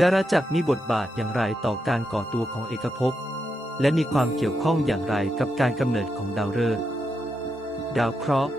ดาราจักรมีบทบาทอย่างไรต่อการก่อตัวของเอกภพ และมีความเกี่ยวข้องอย่างไรกับการกำเนิดของดาวฤกษ์ดาวเคราะห์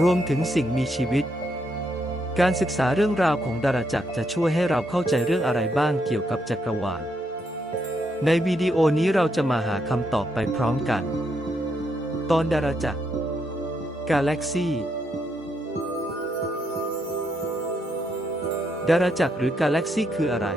รวมถึงสิ่งมีชีวิต การศึกษาเรื่องราวของดาราจักรจะช่วยให้เราเข้าใจเรื่องอะไรบ้างเกี่ยวกับจักรวาล ในวิดีโอนี้เราจะมาหาคำตอบไปพร้อมกัน ตอนดาราจักรกาแล็กซี่ ดาราจักรหรือกาแล็กซี่คืออะไร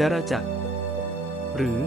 ดาราจักร หรือ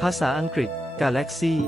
ภาษาอังกฤษกาแล็กซี่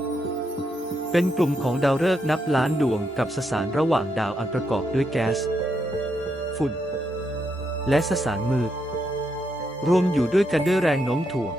เป็นกลุ่มของดาวฤกษ์นับล้านดวงกับสสารระหว่างดาวอันประกอบด้วยแก๊ส ฝุ่น และสสารมืด รวมอยู่ด้วยกันด้วยแรงโน้มถ่วง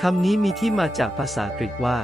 คำนี้มีที่มาจากภาษากรีกว่า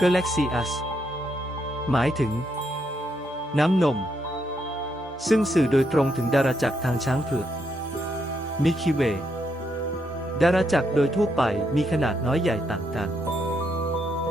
Galaxias หมายถึง น้ำนม ซึ่งสื่อโดยตรงถึงดาราจักรทางช้างเผือกมิคิเวดาราจักรโดยทั่วไปมีขนาดน้อยใหญ่ต่างกัน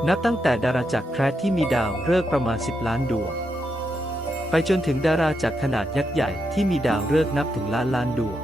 นับตั้งแต่ดาราจักรแครสที่มีดาวฤกษ์ประมาณ 10 ล้านดวง ไปจนถึงดาราจักรขนาดยักษ์ใหญ่ที่มีดาวฤกษ์นับถึงล้านล้านดวง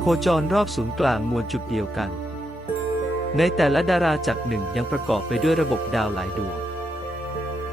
โคจรรอบศูนย์กลางมวลจุดเดียวกัน ในแต่ละดาราจักรหนึ่งยังประกอบไปด้วยระบบดาวหลายดวง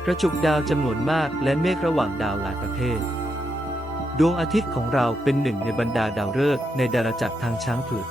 กระจุกดาวจำนวนมากและเมฆระหว่างดาวหลายประเภท ดวงอาทิตย์ของเราเป็นหนึ่งในบรรดาดาวฤกษ์ในดาราจักรทางช้างเผือก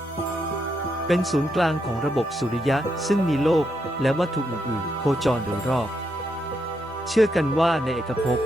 เป็นศูนย์กลางของระบบสุริยะซึ่งมีโลกและวัตถุอื่นๆ โคจรโดยรอบ เชื่อกันว่าในเอกภพ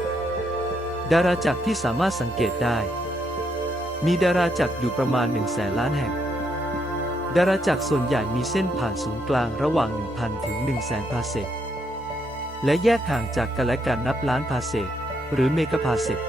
ดาราจักรที่สามารถสังเกตได้ มีดาราจักรอยู่ประมาณ1นึ่งแสนล้านแห่ง ดาราจักรส่วนใหญ่มีเส้นผ่านศูนย์กลางระหว่าง 1,000 ถึง 1 0 0 0 0แสนพาเซกและแยกห่างจากกันและกันนับล้านพาเซกหรือเมกะพาเซก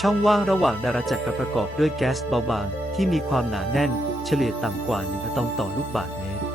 ช่องว่างระหว่างดาราจักรประกอบด้วยแก๊สเบาบางที่มีความหนาแน่น เฉลี่ยต่ำกว่า1อะตอมต่อลูกบาศก์เมตร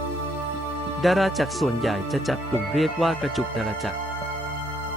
ดาราจักรส่วนใหญ่จะจัดกลุ่มเรียกว่ากระจุกดาราจักร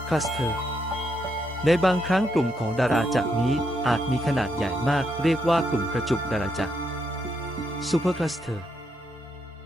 คลัสเตอร์ ในบางครั้งกลุ่มของดาราจักรนี้อาจมีขนาดใหญ่มากเรียกว่ากลุ่มกระจุกดาราจักรซูเปอร์คลัสเตอร์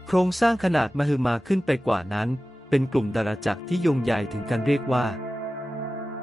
โครงสร้างขนาดมหึมาขึ้นไปกว่านั้น เป็นกลุ่มดาราจักรที่โยงใยถึงกันเรียกว่า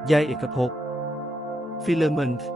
ใยเอกภพ ฟิลเมนต์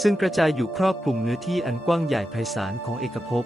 ซึ่งกระจายอยู่ครอบคลุมเนื้อที่อันกว้างใหญ่ไพศาลของเอกภพ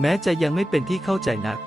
แม้จะยังไม่เป็นที่เข้าใจนัก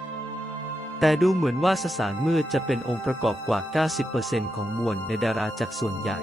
แต่ดูเหมือนว่าสสารมืดจะเป็นองค์ประกอบกว่า 90%ของมวลในดาราจักรส่วนใหญ่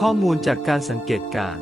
ข้อมูลจากการสังเกตการ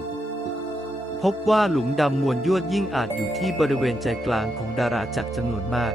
พบว่าหลุมดำมวลยวดยิ่งอาจอยู่ที่บริเวณใจกลางของดาราจักรจำนวนมาก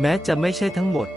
แม้จะไม่ใช่ทั้งหมด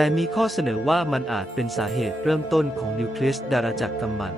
แต่มีข้อเสนอว่ามันอาจเป็นสาเหตุเริ่มต้นของนิวเคลียสดาราจักรกำมัน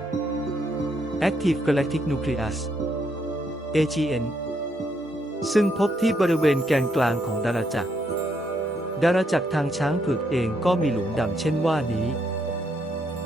Active Galactic Nucleus AGN ซึ่งพบที่บริเวณแกนกลางของดาราจักร ดาราจักรทางช้างเผือกเองก็มีหลุมดำเช่นว่านี้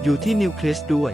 อยู่ที่นิวเคลียสด้วย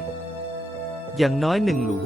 อย่างน้อยหนึ่งหลุม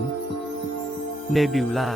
เนบิวลา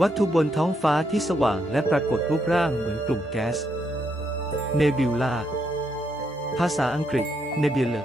วัตถุบนท้องฟ้าที่สว่างและปรากฏรูปร่างเหมือนกลุ่มแก๊ส เนบิวลา ภาษาอังกฤษเนบิเล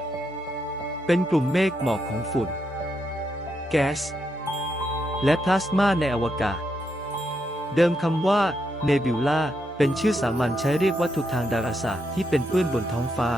เป็นกลุ่มเมฆหมอกของฝุ่น แก๊ส และพลาสมาในอวกาศ เดิมคำว่าเนบิวลาเป็นชื่อสามัญใช้เรียกวัตถุทางดาราศาสตร์ที่เป็นปื้นบนท้องฟ้า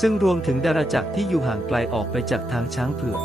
ซึ่งรวมถึงดาราจักรที่อยู่ห่างไกลออกไปจากทางช้างเผือก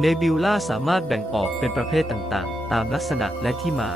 เนบิวลาสามารถแบ่งออกเป็นประเภทต่างๆ ตามลักษณะและที่มา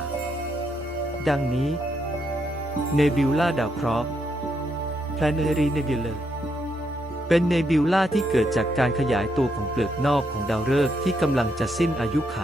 ดังนี้ เนบิวลาดาวเคราะห์ Planetary Nebula เป็นเนบิวลาที่เกิดจากการขยายตัวของเปลือกนอกของดาวฤกษ์ที่กำลังจะสิ้นอายุไข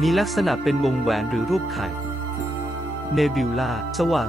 มีลักษณะเป็นวงแหวนหรือรูปไข่ เนบิวลาสว่าง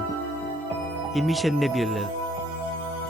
Emission Nebula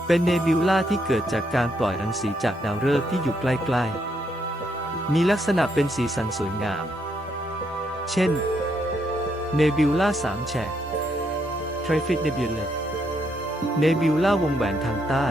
เป็นเนบิวลาที่เกิดจากการปล่อยรังสีจากดาวฤกษ์ที่อยู่ใกล้ๆ มีลักษณะเป็นสีสันสวยงาม เช่น เนบิวลาสามแฉก Trifid Nebula เนบิวล่าวงแหวนทางใต้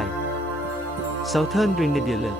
Southern Ring Nebula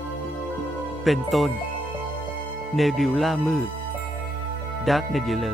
เป็นต้น เนบิวล่ามืด Dark Nebula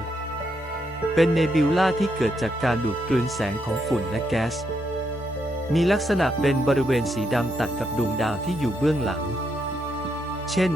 เป็นเนบิวล่าที่เกิดจากการดูดกลืนแสงของฝุ่นและแก๊ส มีลักษณะเป็นบริเวณสีดำตัดกับดวงดาวที่อยู่เบื้องหลัง เช่น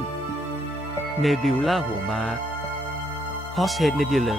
เนบิวล่าหัวม้า Horsehead Nebula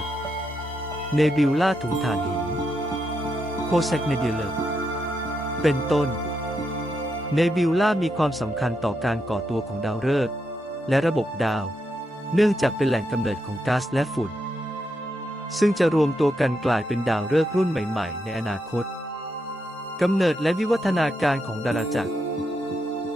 เนบิวล่าถุงถ่านหิน Cossack Nebula เป็นต้น เนบิวล่ามีความสำคัญต่อการก่อตัวของดาวฤกษ์และระบบดาว เนื่องจากเป็นแหล่งกำเนิดของก๊าซและฝุ่น ซึ่งจะรวมตัวกันกลายเป็นดาวฤกษ์รุ่นใหม่ ๆ ในอนาคตกำเนิดและวิวัฒนาการของดาราจักร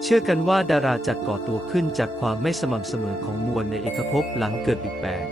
เชื่อกันว่าดาราจักรก่อตัวขึ้นจากความไม่สม่ำเสมอของมวลในเอกภพหลังเกิดบิ๊กแบง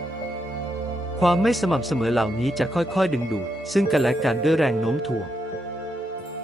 ความไม่สม่ำเสมอเหล่านี้จะค่อยๆ ดึงดูดซึ่งกันและกันด้วยแรงโน้มถ่วง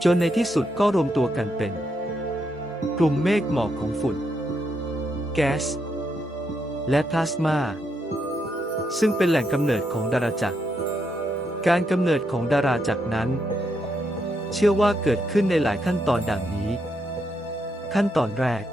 จนในที่สุดก็รวมตัวกันเป็น กลุ่มเมฆหมอกของฝุ่น แก๊ส และพลาสมา ซึ่งเป็นแหล่งกำเนิดของดาราจักร การกำเนิดของดาราจักรนั้น เชื่อว่าเกิดขึ้นในหลายขั้นตอนดังนี้ ขั้นตอนแรก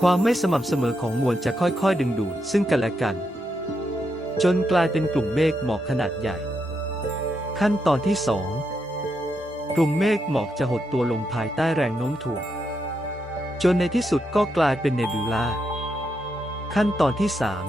ความไม่สม่ำเสมอของมวลจะค่อยๆ ดึงดูดซึ่งกันและกัน จนกลายเป็นกลุ่มเมฆหมอกขนาดใหญ่ ขั้นตอนที่สอง กลุ่มเมฆหมอกจะหดตัวลงภายใต้แรงโน้มถ่วง จนในที่สุดก็กลายเป็นเนบิวลา ขั้นตอนที่สาม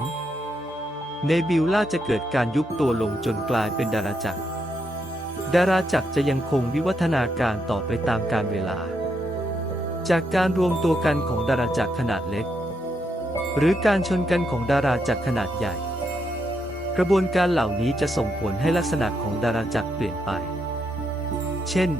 เนบิวลาจะเกิดการยุบตัวลงจนกลายเป็นดาราจักร ดาราจักรจะยังคงวิวัฒนาการต่อไปตามกาลเวลา จากการรวมตัวกันของดาราจักรขนาดเล็ก หรือการชนกันของดาราจักรขนาดใหญ่ กระบวนการเหล่านี้จะส่งผลให้ลักษณะของดาราจักรเปลี่ยนไป เช่น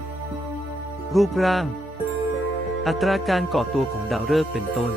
รูปร่าง อัตราการก่อตัวของดาวฤกษ์เป็นต้น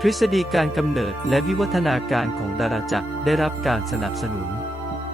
ทฤษฎีการกำเนิดและวิวัฒนาการของดาราจักรได้รับการสนับสนุน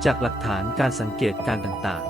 จากหลักฐานการสังเกตการต่าง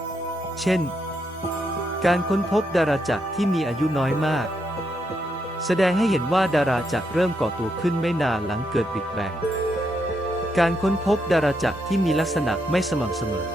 ๆ เช่น การค้นพบดาราจักรที่มีอายุน้อยมากแสดงให้เห็นว่าดาราจักรเริ่มก่อตัวขึ้นไม่นานหลังเกิดบิ๊กแบง การค้นพบดาราจักรที่มีลักษณะไม่สม่ำเสมอ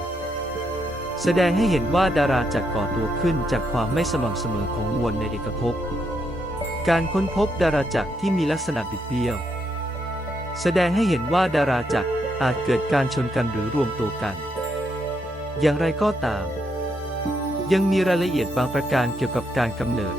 แสดงให้เห็นว่าดาราจักรก่อตัวขึ้นจากความไม่สม่ำเสมอของมวลในเอกภพ การค้นพบดาราจักรที่มีลักษณะบิดเบี้ยว แสดงให้เห็นว่าดาราจักรอาจเกิดการชนกันหรือรวมตัวกัน อย่างไรก็ตาม ยังมีรายละเอียดบางประการเกี่ยวกับการกำเนิด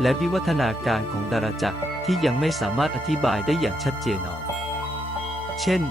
และวิวัฒนาการของดาราจักรที่ยังไม่สามารถอธิบายได้อย่างชัดเจนออก เช่น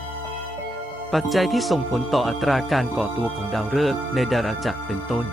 ปัจจัยที่ส่งผลต่ออัตราการก่อตัวของดาวฤกษ์ในดาราจักรเป็นต้น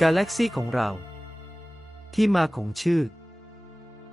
กาแล็กซีของเรา ที่มาของชื่อ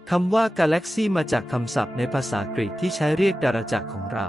คำว่ากาแล็กซีมาจากคำศัพท์ในภาษากรีกที่ใช้เรียกดาราจักรของเรา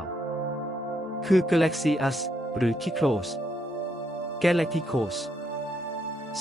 คือ Galaxias หรือ Kyklos Galacticos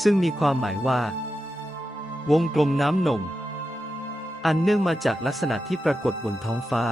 ซึ่งมีความหมายว่า วงกลมน้ำนม อันเนื่องมาจากลักษณะที่ปรากฏบนท้องฟ้า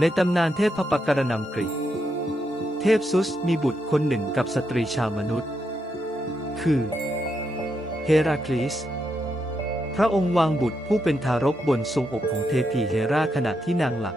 ในตำนานเทพปกรนำกรีกเทพซุสมีบุตรคนหนึ่งกับสตรีชาวมนุษย์ คือ เฮราคลีส พระองค์วางบุตรผู้เป็นทารกบนทรงอกของเทพีเฮราขณะที่นางหลับ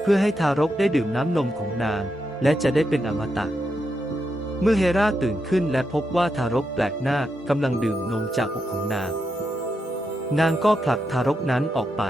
เพื่อให้ทารกได้ดื่มน้ำนมของนาง และจะได้เป็นอมตะ เมื่อเฮราตื่นขึ้นและพบว่าทารกแปลกหน้ากำลังดื่มนมจากอกของนาง นางก็ผลักทารกนั้นออกไป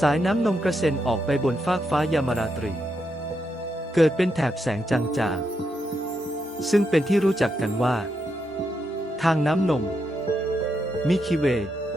สายน้ำนมกระเซ็นออกไปบนฟากฟ้ายามราตรี เกิดเป็นแถบแสงจางๆ ซึ่งเป็นที่รู้จักกันว่า ทางน้ำนม มิคิเว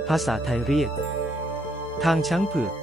ภาษาไทยเรียก ทางช้างเผือก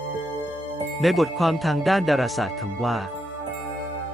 ในบทความทางด้านดาราศาสตร์คำว่า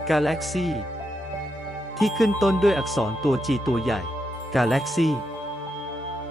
Galaxy ที่ขึ้นต้นด้วยอักษรตัว G ตัวใหญ่ Galaxy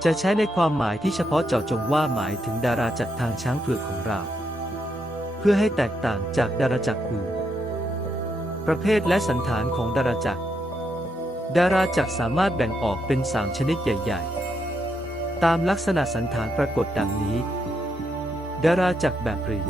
จะใช้ในความหมายที่เฉพาะเจาะจงว่าหมายถึงดาราจักรทางช้างเผือกของเรา เพื่อให้แตกต่างจากดาราจักรอื่น ประเภทและสันฐานของดาราจักร ดาราจักรสามารถแบ่งออกเป็นสามชนิดใหญ่ ๆ ตามลักษณะสันฐานปรากฏดังนี้ ดาราจักรแบบรี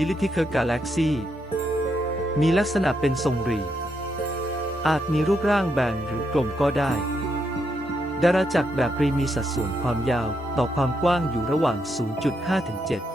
Elliptical Galaxy มีลักษณะเป็นทรงรี อาจมีรูปร่างแบนหรือกลมก็ได้ ดาราจักรแบบรีมีสัดส่วนความยาวต่อความกว้างอยู่ระหว่าง 0.5 ถึง 7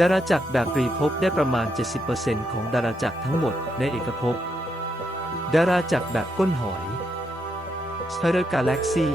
ดาราจักรแบบรีพบได้ประมาณ 70%ของดาราจักรทั้งหมดในเอกภพ ดาราจักรแบบก้นหอย Spiral Galaxy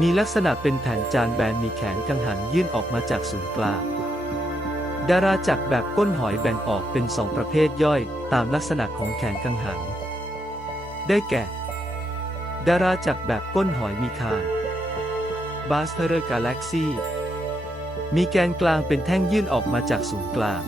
มีลักษณะเป็นแผ่นจานแบนมีแขนกังหันยื่นออกมาจากศูนย์กลาง ดาราจักรแบบก้นหอยแบ่งออกเป็นสองประเภทย่อยตามลักษณะของแขนกังหัน ได้แก่ ดาราจักรแบบก้นหอยมีคาน b a s t e r Galaxy มีแกนกลางเป็นแท่งยื่นออกมาจากศูนย์กลาง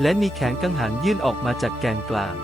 และมีแขนกังหันยื่นออกมาจากแกนกลาง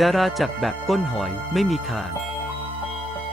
ดาราจักรแบบก้นหอยไม่มีคาน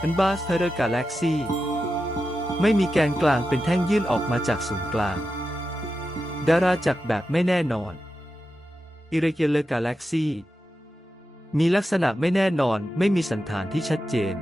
a n b a s t e r Galaxy ไม่มีแกนกลางเป็นแท่งยื่นออกมาจากศูนย์กลาง ดาราจักรแบบไม่แน่นอน Irregular Galaxy มีลักษณะไม่แน่นอนไม่มีสันฐานที่ชัดเจน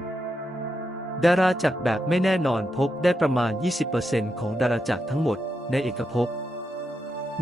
ดาราจักรแบบไม่แน่นอนพบได้ประมาณ 20%ของดาราจักรทั้งหมดในเอกภพ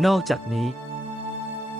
นอกจากนี้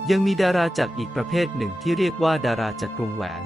ยังมีดาราจักรอีกประเภทหนึ่งที่เรียกว่าดาราจักรวงแหวน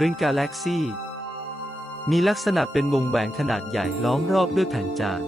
ริงกาแล็กซี่ มีลักษณะเป็นวงแหวนขนาดใหญ่ล้อมรอบด้วยแผ่นจาน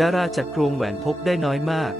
ดาราจักรวงแหวนพบได้น้อยมาก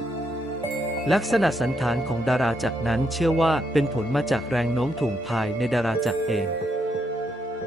ลักษณะสันฐานของดาราจักรนั้นเชื่อว่าเป็นผลมาจากแรงโน้มถ่วงภายในดาราจักรเอง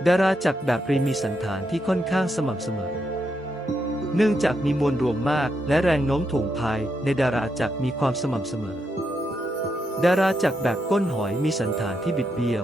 ดาราจักรแบบรีมีสันฐานที่ค่อนข้างสม่ำเสมอ เนื่องจากมีมวลรวมมากและแรงโน้มถ่วงภายในดาราจักรมีความสม่ำเสมอ ดาราจักรแบบก้นหอยมีสันฐานที่บิดเบี้ยว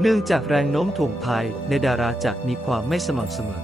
เนื่องจากแรงโน้มถ่วงภายในดาราจักรมีความไม่สม่ำเสมอ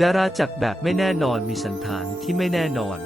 ดาราจักรแบบไม่แน่นอนมีสันฐานที่ไม่แน่นอน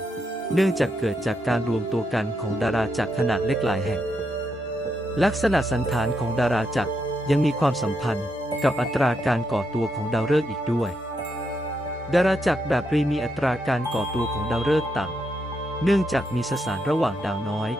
เนื่องจากเกิดจากการรวมตัวกันของดาราจักรขนาดเล็กหลายแห่ง ลักษณะสันฐานของดาราจักร ยังมีความสัมพันธ์กับอัตราการก่อตัวของดาวฤกษ์อีกด้วย ดาราจักรแบบรีมีอัตราการก่อตัวของดาวฤกษ์ต่ำ เนื่องจากมีสสารระหว่างดาวน้อย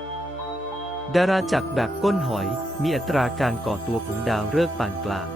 ดาราจักรแบบก้นหอยมีอัตราการก่อตัวของดาวฤกษ์ปานกลาง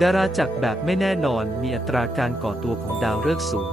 ดาราจักรแบบไม่แน่นอนมีอัตราการก่อตัวของดาวฤกษ์สูง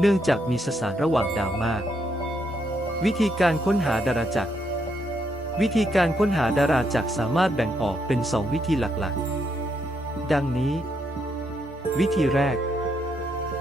เนื่องจากมีสสารระหว่างดาวมาก วิธีการค้นหาดาราจักร วิธีการค้นหาดาราจักรสามารถแบ่งออกเป็นสองวิธีหลักๆ ดังนี้ วิธีแรก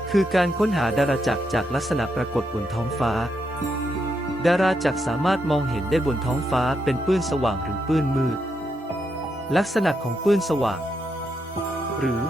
คือการค้นหาดาราจักรจากลักษณะปรากฏบนท้องฟ้า ดาราจักรสามารถมองเห็นได้บนท้องฟ้าเป็นปื้นสว่างหรือปื้นมืด ลักษณะของปื้นสว่าง หรือ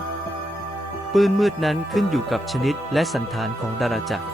ปื้นมืดนั้นขึ้นอยู่กับชนิดและสันฐานของดาราจักร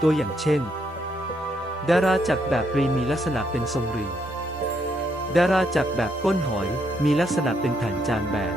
ตัวอย่างเช่นดาราจักรแบบรีมีลักษณะเป็นทรงรี ดาราจักรแบบก้นหอย มีลักษณะเป็นแผ่นจานแบน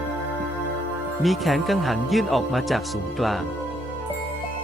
มีแขนกังหันยื่นออกมาจากศูนย์กลาง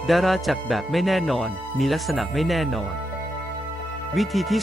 ดาราจักรแบบไม่แน่นอน มีลักษณะไม่แน่นอน วิธีที่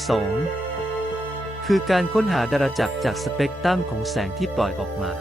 2 คือการค้นหาดาราจักรจากสเปกตรัมของแสงที่ปล่อยออกมา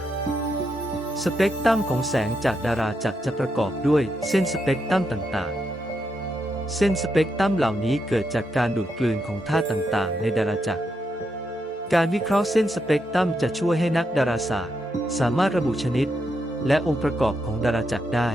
สเปกตรัมของแสงจากดาราจักรจะประกอบด้วยเส้นสเปกตรัมต่างๆ เส้นสเปกตรัมเหล่านี้เกิดจากการดูดกลืนของธาตุต่างๆ ในดาราจักร การวิเคราะห์เส้นสเปกตรัมจะช่วยให้นักดาราศาสตร์ สามารถระบุชนิด และองค์ประกอบของดาราจักรได้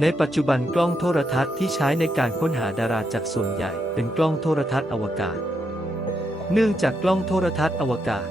ในปัจจุบันกล้องโทรทัศน์ที่ใช้ในการค้นหาดาราจักรส่วนใหญ่ เป็นกล้องโทรทัศน์อวกาศ เนื่องจากกล้องโทรทัศน์อวกาศ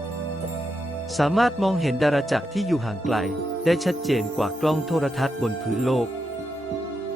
สามารถมองเห็นดาราจักรที่อยู่ห่างไกล ได้ชัดเจนกว่ากล้องโทรทัศน์บนพื้นโลก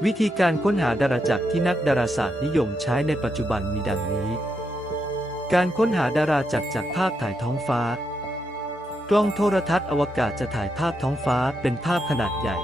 วิธีการค้นหาดาราจักรที่นักดาราศาสตร์นิยมใช้ในปัจจุบันมีดังนี้ การค้นหาดาราจักรจากภาพถ่ายท้องฟ้า กล้องโทรทัศน์อวกาศจะถ่ายภาพท้องฟ้าเป็นภาพขนาดใหญ่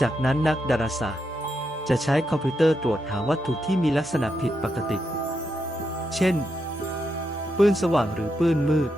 จากนั้นนักดาราศาสตร์จะใช้คอมพิวเตอร์ตรวจหาวัตถุที่มีลักษณะผิดปกติ เช่น ปื้นสว่างหรือปื้นมืด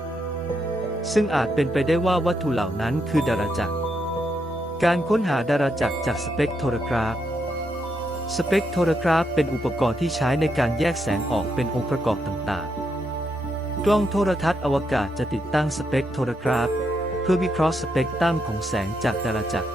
ซึ่งอาจเป็นไปได้ว่าวัตถุเหล่านั้นคือดาราจักร การค้นหาดาราจักรจากสเปกโทรกราฟ สเปกโทรกราฟเป็นอุปกรณ์ที่ใช้ในการแยกแสงออกเป็นองค์ประกอบต่างๆ กล้องโทรทัศน์อวกาศจะติดตั้งสเปกโทรกราฟ เพื่อวิเคราะห์สเปกตรัมของแสงจากดาราจักร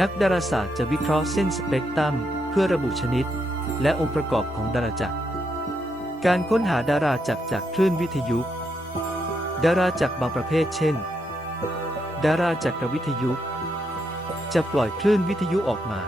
นักดาราศาสตร์จะวิเคราะห์เส้นสเปกตรัมเพื่อระบุชนิด และองค์ประกอบของดาราจักร การค้นหาดาราจักรจากคลื่นวิทยุ ดาราจักรบางประเภทเช่น ดาราจักรวิทยุ จะปล่อยคลื่นวิทยุออกมา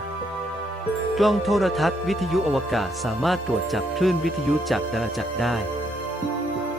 กล้องโทรทัศน์วิทยุอวกาศสามารถตรวจจับคลื่นวิทยุจากดาราจักรได้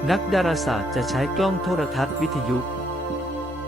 นักดาราศาสตร์จะใช้กล้องโทรทัศน์วิทยุ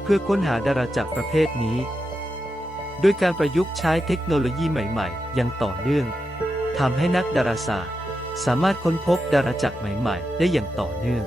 เพื่อค้นหาดาราจักรประเภทนี้ โดยการประยุกต์ใช้เทคโนโลยีใหม่ๆ อย่างต่อเนื่องทำให้นักดาราศาสตร์ สามารถค้นพบดาราจักรใหม่ๆ ได้อย่างต่อเนื่อง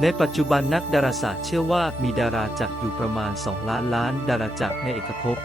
ในปัจจุบันนักดาราศาสตร์เชื่อว่ามีดาราจักรอยู่ประมาณ 2 ล้านล้านดาราจักรในเอกภพ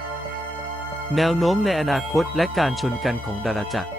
แนวโน้มในอนาคตและการชนกันของดาราจักร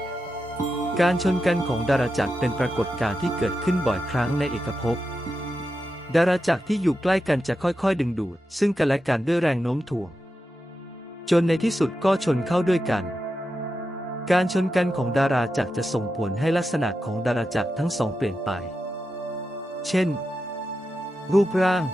การชนกันของดาราจักรเป็นปรากฏการณ์ที่เกิดขึ้นบ่อยครั้งในเอกภพ ดาราจักรที่อยู่ใกล้กันจะค่อยๆ ดึงดูด ซึ่งกันและกันด้วยแรงโน้มถ่วง จนในที่สุดก็ชนเข้าด้วยกัน การชนกันของดาราจักรจะส่งผลให้ลักษณะของดาราจักรทั้งสองเปลี่ยนไป เช่น รูปร่าง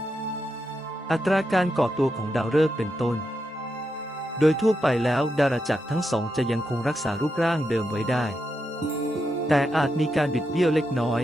อัตราการก่อตัวของดาวฤกษ์เป็นต้น โดยทั่วไปแล้วดาราจักรทั้งสองจะยังคงรักษารูปร่างเดิมไว้ได้ แต่อาจมีการบิดเบี้ยวเล็กน้อย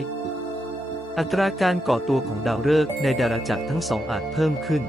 อัตราการก่อตัวของดาวฤกษ์ในดาราจักรทั้งสองอาจเพิ่มขึ้น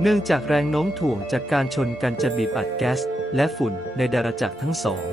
เนื่องจากแรงโน้มถ่วงจากการชนกันจะบีบอัดแก๊สและฝุ่นในดาราจักรทั้งสอง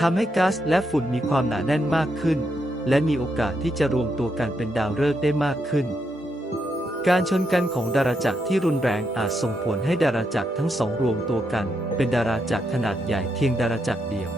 ทำให้ก๊าซและฝุ่นมีความหนาแน่นมากขึ้น และมีโอกาสที่จะรวมตัวกันเป็นดาวฤกษ์ได้มากขึ้น การชนกันของดาราจักรที่รุนแรงอาจส่งผลให้ดาราจักรทั้งสองรวมตัวกัน เป็นดาราจักรขนาดใหญ่เพียงดาราจักรเดียว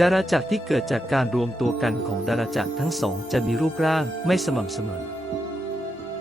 ดาราจักรที่เกิดจากการรวมตัวกันของดาราจักรทั้งสองจะมีรูปร่างไม่สม่ำเสมอ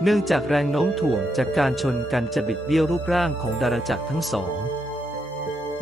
เนื่องจากแรงโน้มถ่วงจากการชนกันจะบิดเบี้ยวรูปร่างของดาราจักรทั้งสอง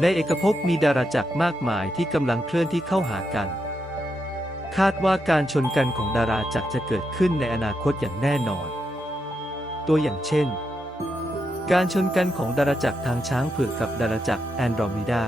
ในเอกภพมีดาราจักรมากมายที่กำลังเคลื่อนที่เข้าหากัน คาดว่าการชนกันของดาราจักรจะเกิดขึ้นในอนาคตอย่างแน่นอน ตัวอย่างเช่น การชนกันของดาราจักรทางช้างเผือกกับดาราจักรแอนโดรเมดา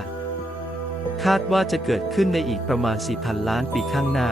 คาดว่าจะเกิดขึ้นในอีกประมาณ 4,000 ล้านปีข้างหน้า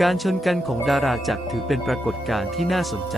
การชนกันของดาราจักรถือเป็นปรากฏการณ์ที่น่าสนใจ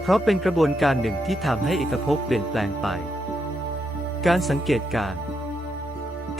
เพราะเป็นกระบวนการหนึ่งที่ทำให้เอกภพเปลี่ยนแปลงไป การสังเกตการณ์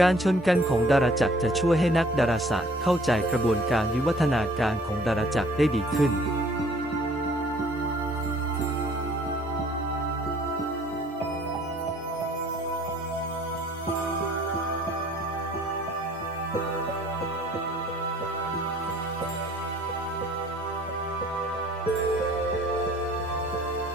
การชนกันของดาราจักรจะช่วยให้นักดาราศาสตร์เข้าใจกระบวนการวิวัฒนาการของดาราจักรได้ดีขึ้น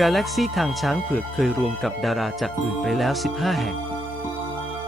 กาแล็กซีทางช้างเผือกเคยรวมกับดาราจากรอื่นไปแล้ว 15 แห่ง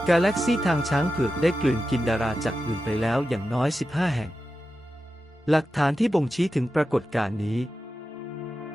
กาแล็กซีทางช้างเผือกได้กลืนกินดาราจากรอื่นไปแล้วอย่างน้อย 15 แห่ง หลักฐานที่บ่งชี้ถึงปรากฏการณ์นี้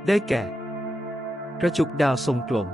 ได้แก่ กระจุกดาวทรงกลม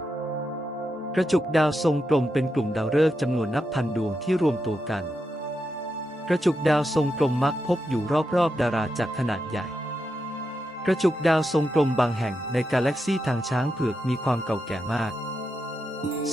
กระจุกดาวทรงกลมเป็นกลุ่มดาวฤกษ์จำนวนนับพันดวงที่รวมตัวกัน กระจุกดาวทรงกลมมักพบอยู่รอบๆดาราจักรขนาดใหญ่ กระจุกดาวทรงกลมบางแห่งในกาแล็กซีทางช้างเผือกมีความเก่าแก่มาก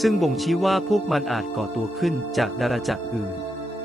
ซึ่งบ่งชี้ว่าพวกมันอาจก่อตัวขึ้นจากดาราจักรอื่น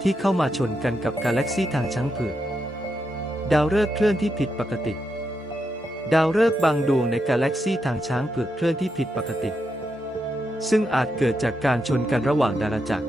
ที่เข้ามาชนกันกับกาแล็กซีทางช้างเผือก ดาวฤกษ์เคลื่อนที่ผิดปกติ ดาวฤกษ์บางดวงในกาแล็กซีทางช้างเผือกเคลื่อนที่ผิดปกติ ซึ่งอาจเกิดจากการชนกันระหว่างดาราจักร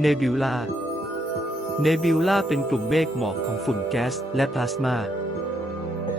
เนบิวลา เนบิวลาเป็นกลุ่มเมฆหมอกของฝุ่นแก๊สและพลาสมา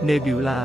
เนบิวลา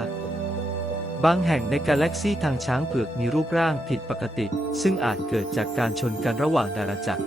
บางแห่งในกาแล็กซีทางช้างเผือกมีรูปร่างผิดปกติ ซึ่งอาจเกิดจากการชนกันระหว่างดาราจักร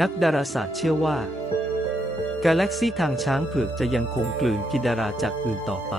นักดาราศาสตร์เชื่อว่ากาแล็กซีทางช้างเผือกจะยังคงกลืนกินดาราจักรอื่นต่อไป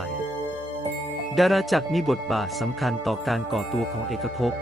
ดาราจักรมีบทบาทสำคัญต่อการก่อตัวของเอกภพ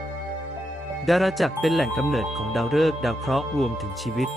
ดาราจักรเป็นแหล่งกำเนิดของดาวฤกษ์ดาวเคราะห์รวมถึงชีวิต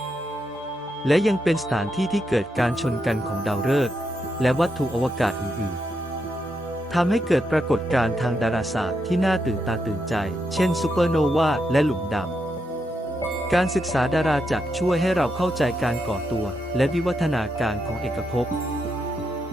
และยังเป็นสถานที่ที่เกิดการชนกันของดาวฤกษ์และวัตถุอวกาศอื่นๆทำให้เกิดปรากฏการณ์ทางดาราศาสตร์ที่น่าตื่นตาตื่นใจ เช่นซูเปอร์โนวาและหลุมดำ การศึกษาดาราจักรช่วยให้เราเข้าใจการก่อตัว และวิวัฒนาการของเอกภพ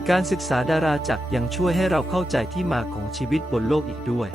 การศึกษาดาราจักรยังช่วยให้เราเข้าใจที่มาของชีวิตบนโลกอีกด้วย